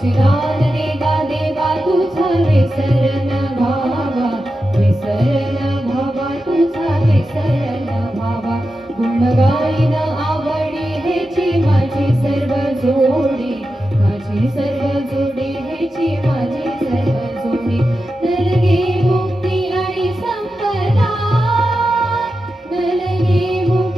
आशीर्वाद देता देवा तुझा विसरण भावा विसरण भावा तुझा विसरण भावा गुणगाईन आवडी देची माझी सर्व जोडी. माझी सर्व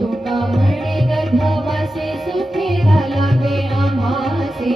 तुका म्हणे गर्भवासे सुखी झाला गे आमासे